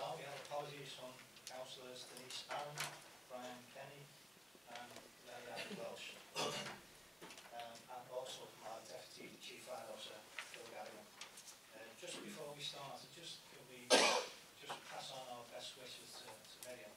have apologies from councillors Denise Aaron, Brian Kenny, and Leonard Welsh. Um, and also from our Deputy Chief Fire Officer, Phil Gallagher. Uh, just before we start, just can we just pass on our best wishes to, to Miriam.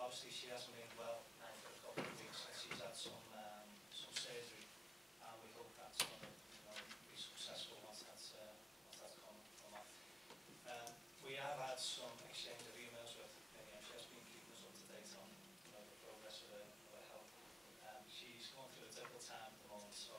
Obviously, she hasn't been well now for a couple of weeks, and she's had some, um, some surgery, and we hope that's going to, you know, be successful once that's, uh, once that's come, come off. Um, we have had some exchange of emails with Miriam. She has been keeping us up to date on you know, the progress of her, of her health. Um, she's going through a difficult time at the moment, so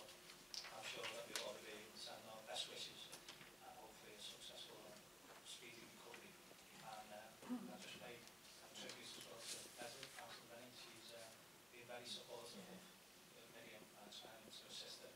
I'm sure that we'll all be sending our best wishes and hopefully a successful and speedy recovery. And uh, I just made a tribute as well to Leslie Council Benning. She's uh, been very supportive of of Miriam and trying to assist her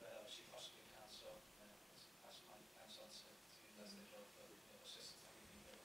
wherever she possibly can. So uh, let's pass my thanks on to, to Leslie as well for your assistance that you've been doing.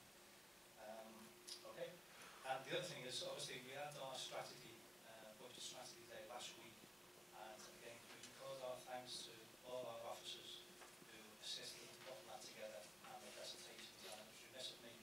Um, okay. And the other thing is, obviously, we had our strategy, uh, budget strategy day last week. And again, we record our thanks to all our officers who assisted in putting that together and the presentations. And it was remiss of me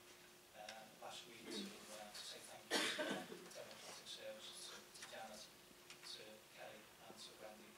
uh, last week to, uh, to say thank you to Democratic Services, to, to Janet, to Kelly and to Wendy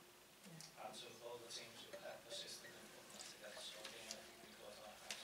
and to all the teams who have assisted in putting that together. So again, I think we got our thanks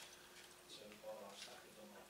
to all our staff who've done that.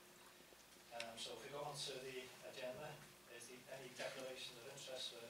Um, so if we go on to the agenda, is the, any declaration of interest for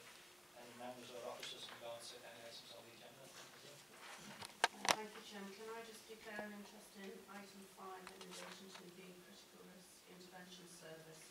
any members or officers in regard to any items on the agenda? Thank you, Chairman. Can I just declare an interest in item five in relation to the critical risk intervention service?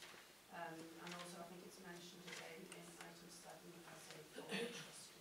Um, and also I think it's mentioned again in item seven as a board trustee.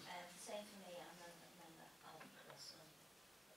Um, same for me, I'm a member of Wilson,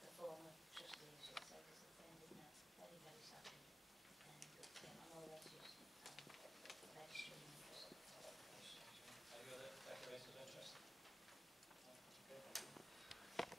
the former trustees, should say, because at the end of that, very, very sadly. And um, I'm always just um, registering interest. Any other declarations of interest? No? Okay, thank you.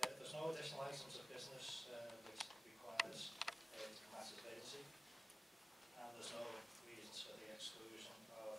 Uh, There's no additional items of business uh, which requires a massive vacancy, and there's no reasons for the exclusion of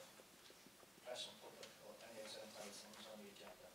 press and public or any exempt items on the agenda.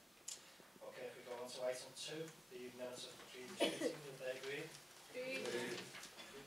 Okay, if we go on to item two, the minutes of the previous meeting, would they agree?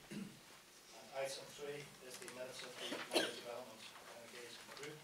And item three is the minutes of the Member Development and Engagement Group.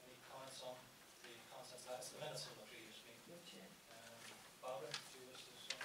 Any comments on the contents of that? It's the minutes of the previous meeting. Um, Barbara, do you wish to say?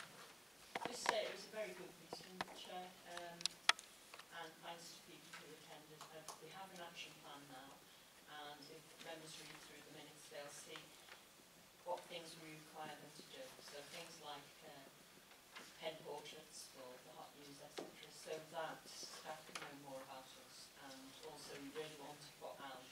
Just say it was a very good meeting, Chair, um, and thanks to people who attended. Uh, we have an action plan now, and if members read through the minutes, they'll see what things we require them to do. So things like uh, pen portraits for the hot news, etc., so that staff can know more about us. And also, we really want to put out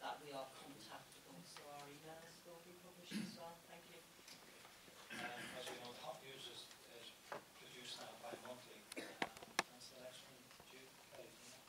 that we are contactable, so our emails will be published as well. Thank you. Um, as we know, the hot news is, is produced now bi-monthly. Um, When's the next one due? Kelly, do you know?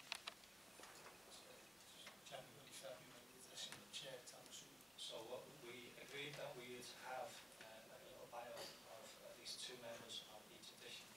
January, February, edition of Chair Thomas. So what we agreed that we'd have uh, a little bio of at least two members of each edition.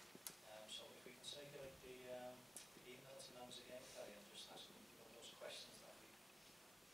Um, so if we can circulate the, um, the emails and numbers again, Kelly, and just ask them you know, those questions that we,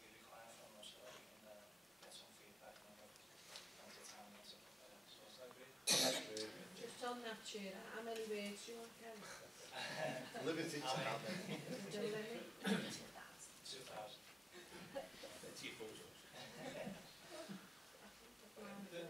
we require from them so that we can uh, get some feedback on what on the town and stuff like that. So is that agreed? Just on that, Chair, how many words do you want, Ken? Limited to how many? Do you let me? Two thousand.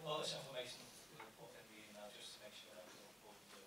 All this information we'll put in the email just to make sure that we'll, we'll do.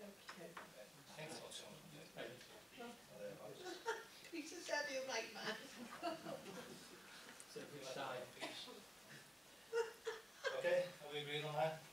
Okay. I think it's about two hundred and fifty. Or thereabouts. He's a steady like man. So we like that piece. Okay, are we agreed on that?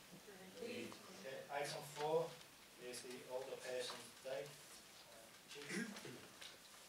The older person's day. Uh, Chief?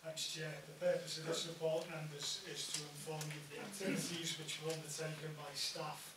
Thanks, Chair. The purpose of this report, members, is to inform you of the activities which were undertaken by staff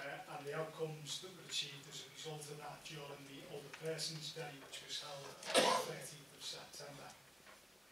uh, and the outcomes that were achieved as a result of that during the Older Persons Day, which was held on the 13th of September.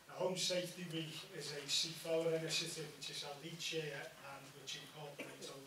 Now, Home Safety Week is a CFOA initiative which is held each year and which incorporates Day.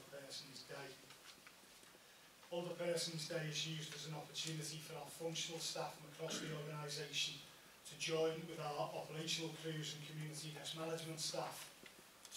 Older Persons Day is used as an opportunity for our functional staff from across the organisation to join with our operational crews and community risk management staff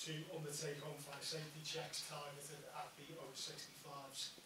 to undertake home fire safety checks targeted at the over 65s.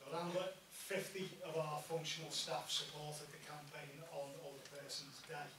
So around about 50 of our functional staff supported the campaign on Older Persons Day.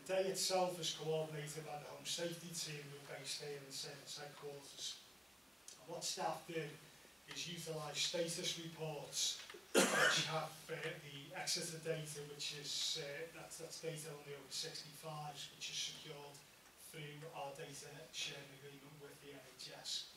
The day itself is coordinated by the Home Safety Team who are based here in service headquarters. And what staff do is utilise status reports which have uh, the Exeter data, which is, uh, that's, that's data only over 65s, which is secured through our data sharing agreement with the NHS.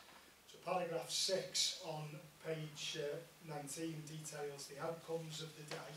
So paragraph 6 on page uh, 19 details the outcomes of the day,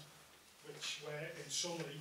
which were in summary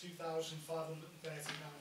2,539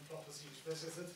properties visited,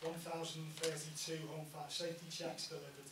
1,032 home fire safety checks delivered,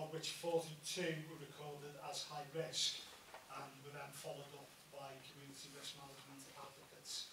of which 42 were recorded as high risk and were then followed up by community risk management advocates.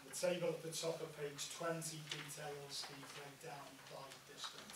And the table at the top of page 20 details the breakdown by district.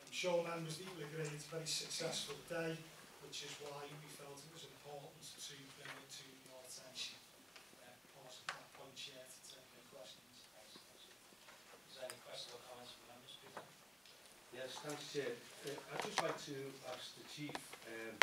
I'm sure members that will agree it's a very successful day, which is why we felt it was important to bring it to your attention. Uh, pause at that point, Chair, to take any questions. Is there any questions or comments from members, Peter? Yes, thanks, Chair. Uh, I'd just like to ask the Chief, um,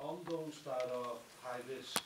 on those that are high risk,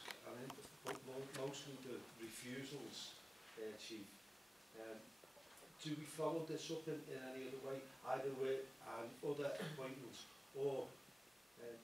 but mo- mostly the refusals, uh, Chief, um, do we follow this up in, in any other way, either with um, other appointments or, uh,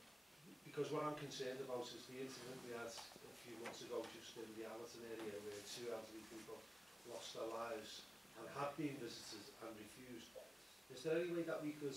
because what I'm concerned about is the incident we had a few months ago just in the Allerton area where two elderly people lost their lives and had been visited and refused. Is there any way that we could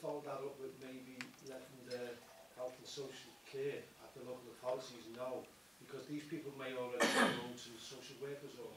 follow that up with maybe letting the health and social care at the local authorities know? Because these people may already be known to social workers or,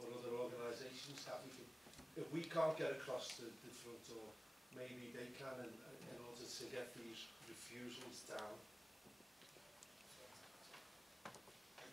or other organisations that we could, if we can't get across the, the front door, maybe they can in, in order to get these refusals down.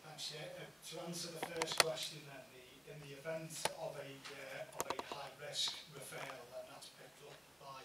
Thanks, Chair. Uh, to answer the first question then, the, in the event of a, uh, of a high risk referral, then that's picked up by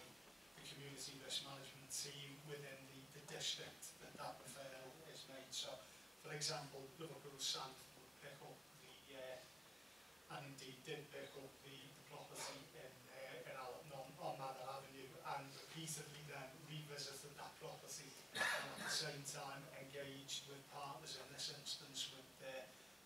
community risk management team within the, the district that that referral is made. So, for example, Liverpool South would pick up the, uh, and indeed did pick up the, the property in, uh, in Allerton on, on Manor Avenue and repeatedly then revisited that property and at the same time engaged with partners in this instance with uh,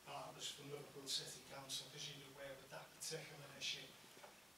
partners from Liverpool City Council because you're aware with that particular issue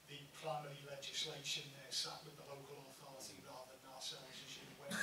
the primary legislation there sat with the local authority rather than ourselves as you're aware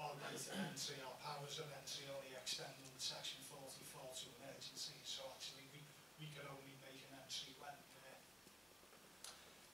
our, our right of powers of entry only extend under section 44 to emergency so actually we, we can only make an entry when uh,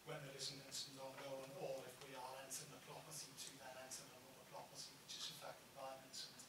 when there is an incident ongoing or if we are entering the property to then enter another property which is affected by an incident.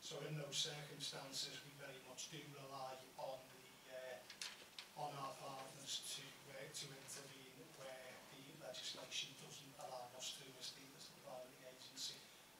So in those circumstances, we very much do rely on the uh, on our partners to uh, to intervene where the legislation doesn't allow us to as the, as the primary agency.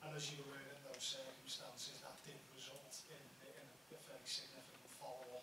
And as you were in those circumstances, that did result in, in a, very significant follow-up.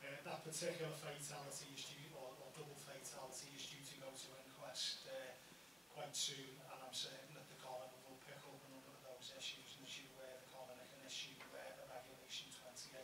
Uh, that particular fatality is due, or, or double fatality is due to go to inquest uh, quite soon, and I'm certain that the coroner will pick up a number of those issues. And as you were, the coroner can issue uh, a regulation 28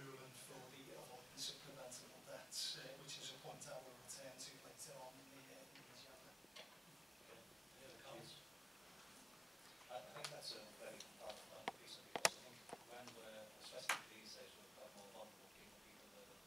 ruling for the avoidance of preventable deaths, uh, which is a point I will return to later on in the, uh, in the agenda. Okay. Any other comments? I, I think that's a very important piece of because I think when we're, especially these days, we've got more vulnerable people, people that are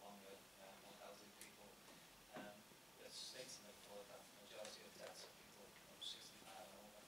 longer, uh, more elderly people. Um, it's stated in the report that the majority of deaths are people from 65 and over.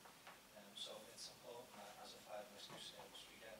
Um, so it's important that as a fire and rescue service, we get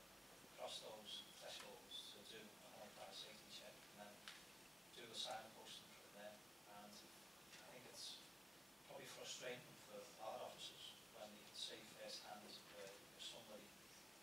across those thresholds to do a home fire safety check and then do the signposting from there. And I think it's probably frustrating for our officers when you can see firsthand uh, somebody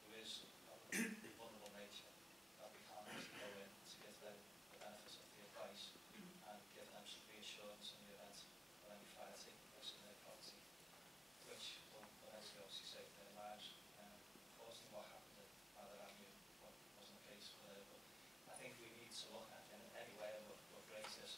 who is of a vulnerable nature, that we can't actually go in to give them the benefits of the advice and give them some reassurance in the event of any fire taking place in their property, which will eventually obviously save their lives. Um, unfortunately, what happened at Manor Avenue wasn't the case for there, but I think we need to look at in any way of, of raise this,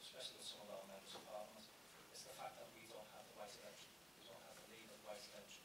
especially with some of our members of parliament, it's the fact that we don't have the right of entry, we don't have the legal right of entry.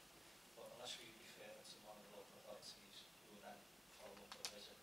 But unless we refer it to one of the local authorities who will then follow up with a visit.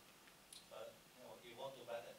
But, you know, you wonder whether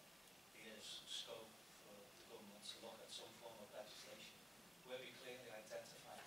there is scope for the government to look at some form of legislation where we clearly identify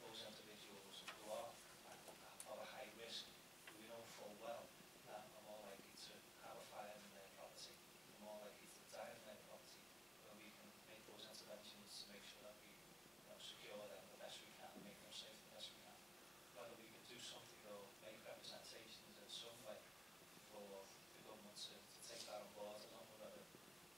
those individuals who are at, at a high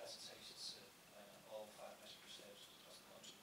presentations to uh, all fire and rescue services across the country.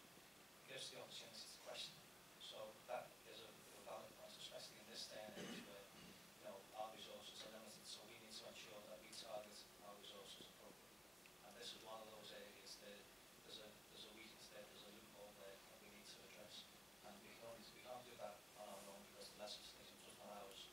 It gives the opportunity to question. So that is a a valid point, especially in this day and age where, you know, our resources are limited, so we need to ensure that we target our resources appropriately. And this is one of those areas that there's a, there's a weakness there, there's a loophole there that we need to address. And we can only, we can't do that on our own because the legislation does not allow us.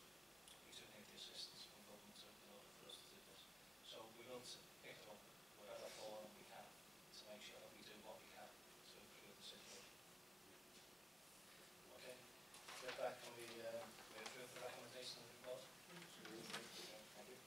We do need the assistance from government to- in order for us to do this. So we will t- pick it up whatever forum we can to make sure that we do what we can to improve the situation. Okay, with that, can we, uh, we approve the recommendation of the report? Okay, Thank you.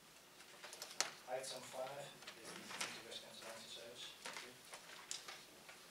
Item five is community risk service.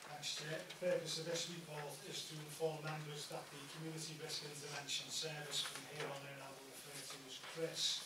Thanks, Chair. The purpose of this report is to inform members that the Community Risk Intervention Service from here on in I will refer to as CRIS,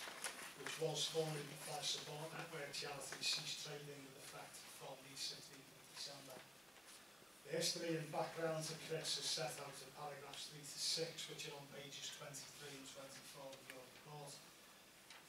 which was formerly the Fire Support Network charity, ceased trading with effect from the 16th of December. The history and background to CRIS is set out in paragraphs 3 to 6, which are on pages 23 and 24 of your report.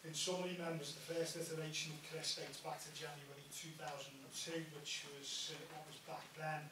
In summary, members, the first iteration of CRIS dates back to January 2002, which was uh, what was back then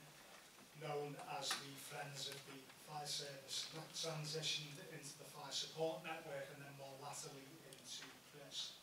known as the Friends of the Fire Service. That transitioned into the Fire Support Network and then more latterly into CRIS.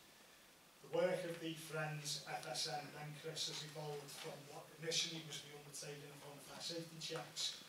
The work of the Friends FSN then CRIS has evolved from what initially was the undertaking of home fire safety checks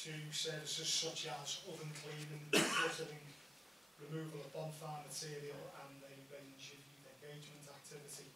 to services such as oven cleaning, guttering, removal of bonfire material and a range of youth engagement activity.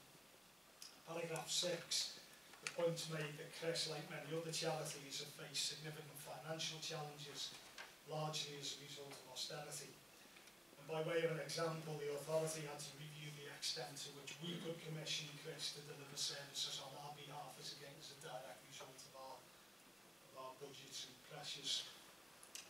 Paragraph 6, the point made that CRIS, like many other charities, have faced significant financial challenges, largely as a result of austerity. And by way of an example, the authority had to review the extent to which we could commission CRIS to deliver services on our behalf as against a direct result of our, of our budgetary pressures.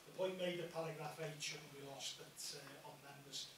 The point made at paragraph 8 shouldn't be lost that, uh, on members.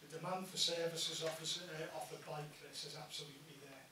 The demand for services uh, offered by CRIS is absolutely there.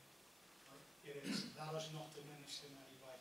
It is. That has not diminished in any way.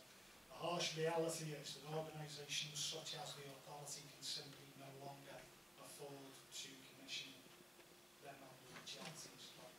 The harsh reality is that organisations such as the authority can simply no longer afford to commission them the charities like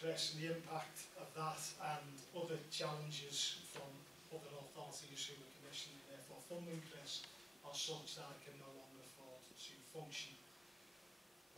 CRIS, and the impact of that and other challenges from other authorities who are commissioning therefore funding CRIS are such that it can no longer afford to function.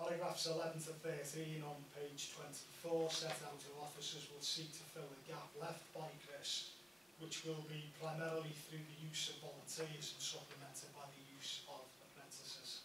Paragraphs 11 to 13 on page 24 set out how officers will seek to fill the gap left by CRIS, which will be primarily through the use of volunteers and supplemented by the use of apprentices.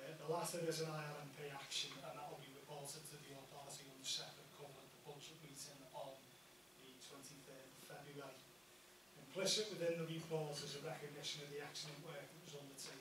Uh, the latter is an IRMP action and that will be reported to the authority on the separate cover at the budget meeting on the 23rd of February. Implicit within the report is a recognition of the excellent work that was undertaken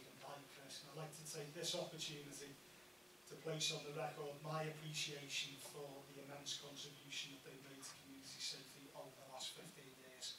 And I'd like to take this opportunity to place on the record my appreciation for the immense contribution that they've made to community safety over the last 15 years.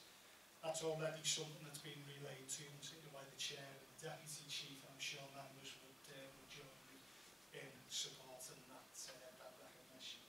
That's already something that's been relayed to me particularly by the chair and the deputy chief. and I'm sure members would, uh, would join me in supporting that, uh, that recognition.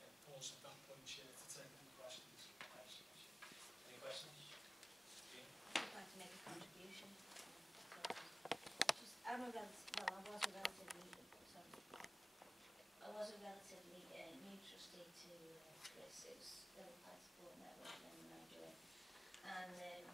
Uh, pause at that point, Chair, to take any questions. Thanks. Any questions? Jean? I'd like to make a contribution. I'm a relative, well, I was a relatively, sorry. I was a relatively uh, new trustee to uh, CRIS, it was Fire Support Network I joined. And um,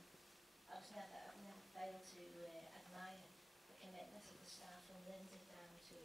I was never, I've never failed to uh, admire the commitment of the staff from Lindsay down to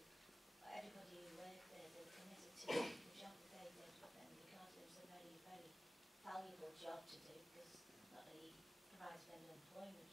everybody who worked there, they were committed to the job that they did and because it was a very, very valuable job to do because not only provides them employment,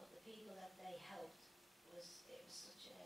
but the people that they helped was, it was such a,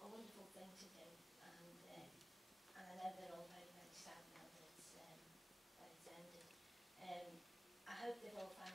a wonderful thing to do and, uh, and I know they're all very, very sad now that it's, um, that it's ended. Um, I hope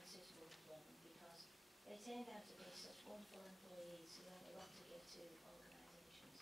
suitable employment because they turned out to be such wonderful employees who have a lot to give to organisations.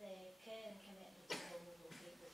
Their care and commitment to vulnerable people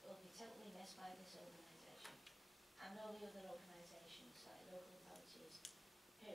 will be totally missed by this organisation and all the other organisations like local authorities who,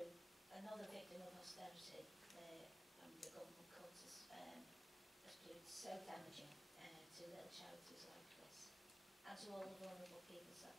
another victim of austerity, and the government cuts has, um, has proved so damaging uh, to little charities like this and to all the vulnerable people that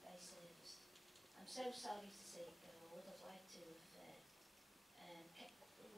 so sorry to say it. I would have liked to have, uh, um,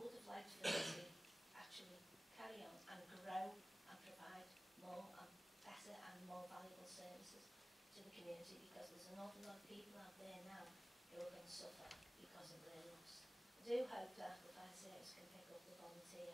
would have liked for it to actually carry on and grow and provide more and better and more valuable services to the community because there's an awful lot of people out there now who are going to suffer because of their loss. I do hope that the fire service can pick up the volunteer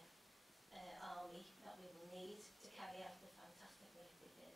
uh, army that we will need to carry out the fantastic work they did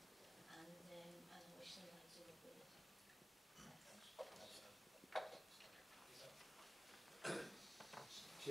and, um, and I wish them loads of luck with it.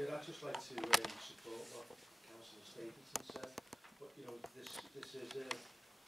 I'd just like to um, support what Councillor Stapleton said, but you know, this, this is a,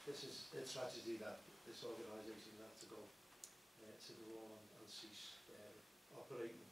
this is a tragedy that this organisation had to go uh, to the wall and, and cease uh, operating.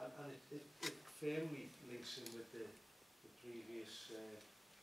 And, and it, it, it firmly links in with the, the previous uh,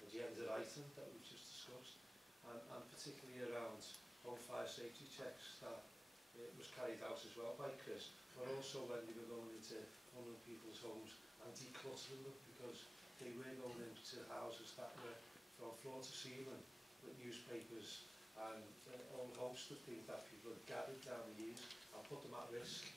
agenda item that we've just discussed, and, and particularly around home fire safety checks that uh, was carried out as well by CRIS, but also when they were going into of people's homes and decluttering them because they were going into houses that were from floor to ceiling with newspapers and uh, all host of things that people had gathered down the years and put them at risk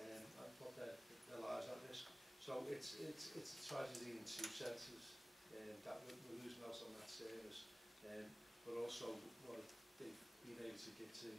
um, and put their, their lives at risk. So it's, it's, it's a tragedy in two senses um, that we're, we're losing out on that service um, but also what they've been able to give to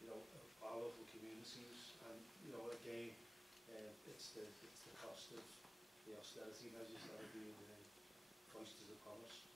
you know, our local communities and you know again um, it's the it's the cost of the austerity measures that are being uh, foisted upon us.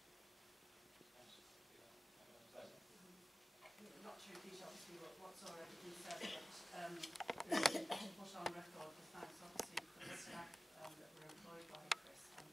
Not to repeat obviously what, what's already been said, but um, to put on record the thanks obviously for the staff um, that were employed by CRIS. And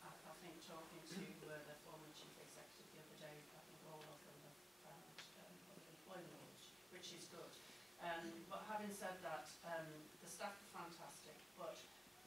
I, I think talking to uh, the former chief executive the other day, I think all of them have found um, other employment, which, which is good. Um, but having said that, um, the staff are fantastic, but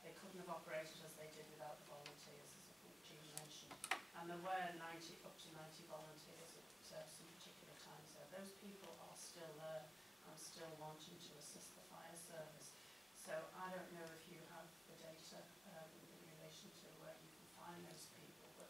they couldn't have operated as they did without the volunteers, as I think Jean mentioned. And there were 90, up to 90 volunteers at uh, some particular times there. Those people are still there and still wanting to assist the fire service. So I don't know if you have the data um, in relation to where you can find those people, but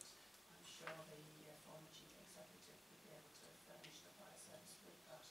I'm sure the uh, former chief executive would be able to furnish the fire service with that.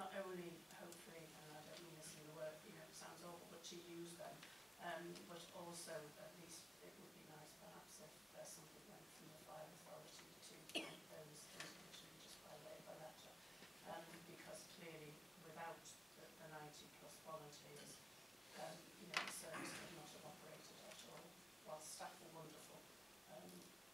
Not only hopefully, and I don't mean this in the word, you know, it sounds awful, but to use them, um, but also at least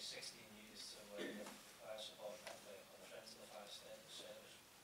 probably 16 years to when the fire support or the Friends of the Fire Service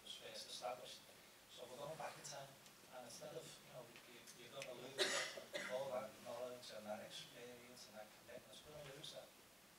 was first established. So we're going back in time, and instead of, you know, you, you're going to lose all that knowledge and that experience and that commitment, it's going to lose that.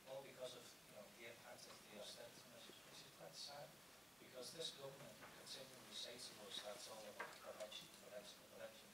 All because of, you know, the impact of the austerity measures, which is quite sad, because this government continually say to us that it's all about prevention, prevention, prevention.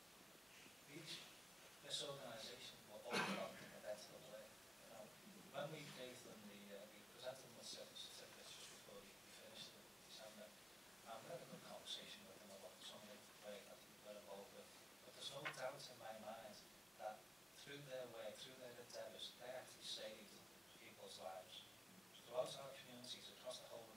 These, this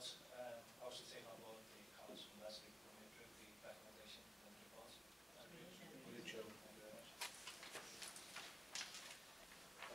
But, um, also take on board the comments from Leslie when we approve the recommendation in the report. Thank you. William Chairman. Thank you very much.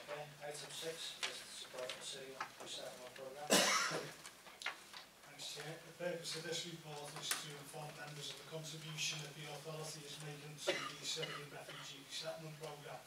Okay, item six is to support the Syrian resettlement program. Thanks, Chair. The purpose of this report is to inform members of the contribution that the authority is making to the Syrian Refugee Resettlement Programme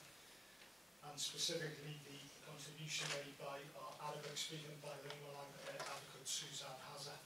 and specifically the contribution made by our Arabic speaking bilingual uh, advocate Suzanne Hazza.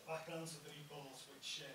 The backgrounds of the report, which uh,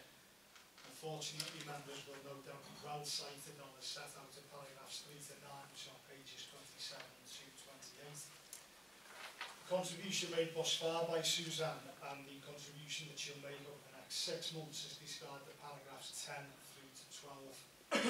unfortunately members will no doubt be well cited on the set out in paragraphs 3 to 9, which are pages 27 to 28. The contribution made thus far by Suzanne and the contribution that she'll make over the next six months is described in paragraphs 10 through to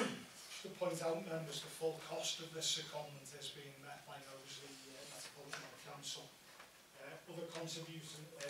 12. Just to point out, members, the full cost of this secondment is being met by those uh, the uh, Metropolitan Council. Uh, other contribution, uh,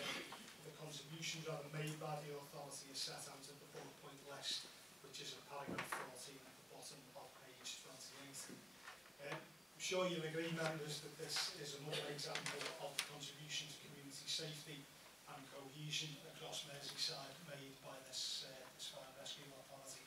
the contributions are made by the authority is set out at the bullet point list, which is in paragraph 14 at the bottom of page 28. Uh, I'm sure you'll agree, members, that this is another example of the contribution to community safety and cohesion across Merseyside made by this, uh, this fire rescue authority.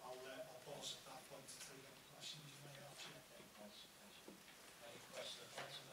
I'll, uh, I'll pause at that point to take any questions you may have. Any questions or comments?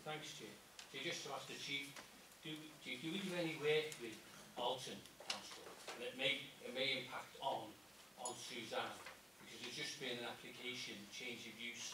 Thanks, Chair. So just to ask the Chief, do, do we do any work with Halton Council that may, it may impact on, on Suzanne? Because there's just been an application, change of use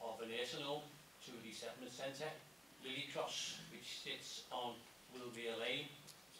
of a nursing home to a resettlement centre, Lily Cross, which sits on Wilmere Lane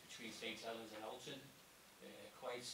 between St Helens and Halton. Uh, quite,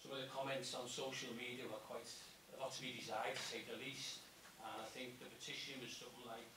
some of the comments on social media were quite, a lot to be desired, to say the least. And I think the petition was something like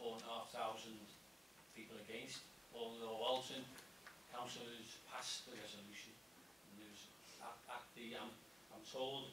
four and a half thousand people against, although Halton Council has passed the resolution. And there's, at, at the, um, I'm told,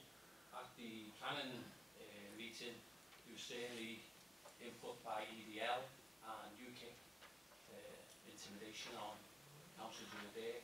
at the planning uh, meeting, there was certainly input by EDL and UKIP uh, intimidation on councils who were there.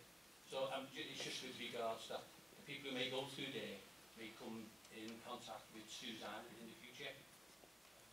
So um, it's just with regards that the people who may go through there may come in contact with Suzanne in the future.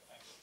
Thanks.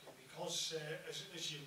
So, Because, uh, as, as you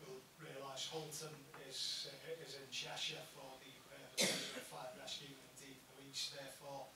will realise, Halton is, uh, is in Cheshire for the purposes of fire rescue and indeed police, therefore,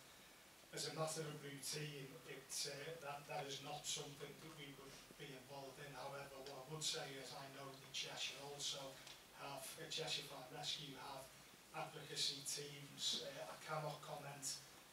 as a matter of routine, it, uh, that, that is not something that we would be involved in. However, what I would say is I know the Cheshire also have, uh, Cheshire Fire Rescue have advocacy teams. Uh, I cannot comment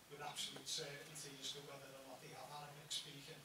with absolute certainty as to whether or not they have Arabic speaking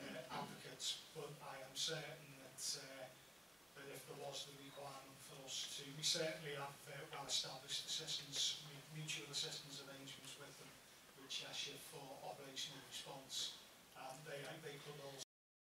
uh, advocates, but I am certain that, uh, but if there was the requirement for us to, we certainly have uh, well established assistance, mutual assistance arrangements with them, with Cheshire for operational response. And they, they could all